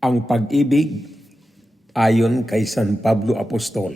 Ang pag-ibig ayon kay San Pablo Apostol.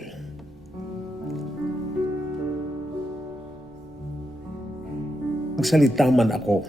Magsalita man ako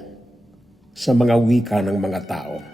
sa mga wika ng mga tao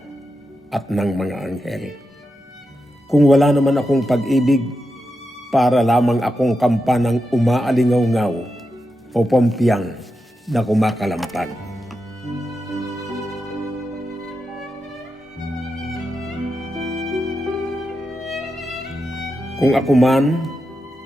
at ng mga anghel. Kung wala naman akong pag-ibig, para lamang akong kampanang umaalingaw-ngaw o pampiyang na kumakalampag. Kung ako man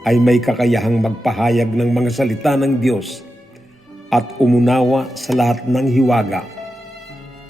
ay may kakayahang magpahayag ng mga salita ng Diyos at umunawa sa lahat ng hiwaga,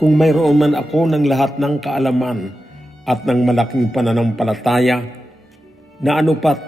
kung mayroon man ako ng lahat ng kaalaman at ng malaking pananampalataya, na ano pat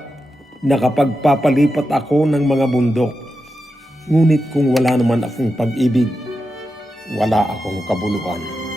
nakapagpapalipat ako ng mga bundok, ngunit kung wala naman akong pag-ibig, wala akong kabuluhan.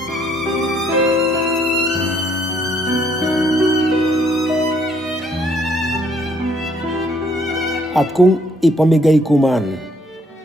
At kung ipamigay ko man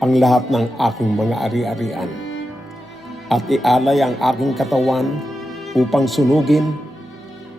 ang lahat ng aking mga ari-arian at ialay ang aking katawan upang sunugin,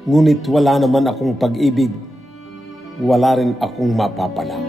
ngunit wala naman akong pag-ibig, wala rin akong mapapala.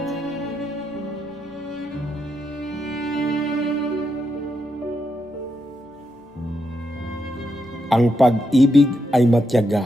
Ang pag-ibig ay matyaga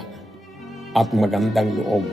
at magandang loob.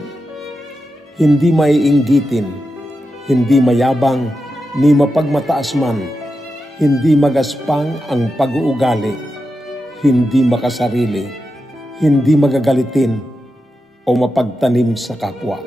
Hindi maiinggitin, hindi mayabang, ni mapagmataas man, hindi magaspang ang pag-uugali, hindi makasarili, hindi magagalitin, o mapagtanim sa kapwa.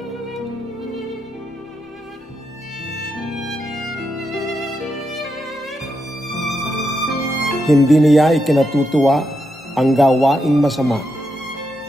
Hindi niya ikinatutuwa ang gawaing masama,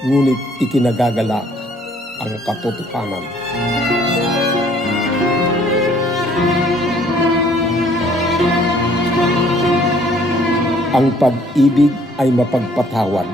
ngunit ikinagagalak ang katotohanan. Ang pag-ibig ay mapagpatawad,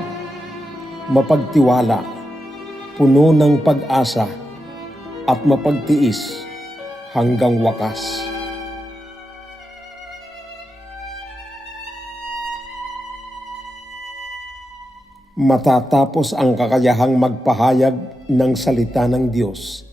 mapagtiwala, puno ng pag-asa, at mapagtiis hanggang wakas. Matatapos ang kakayahang magpahayag ng salita ng Diyos.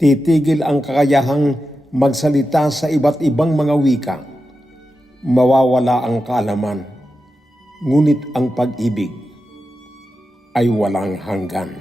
Titigil ang kakayahang magsalita sa iba't ibang mga wika. Mawawala ang kaalaman, ngunit ang pag-ibig ay walang hanggan.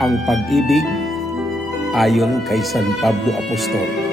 Ang pag-ibig ayon kay San Pablo Apostol.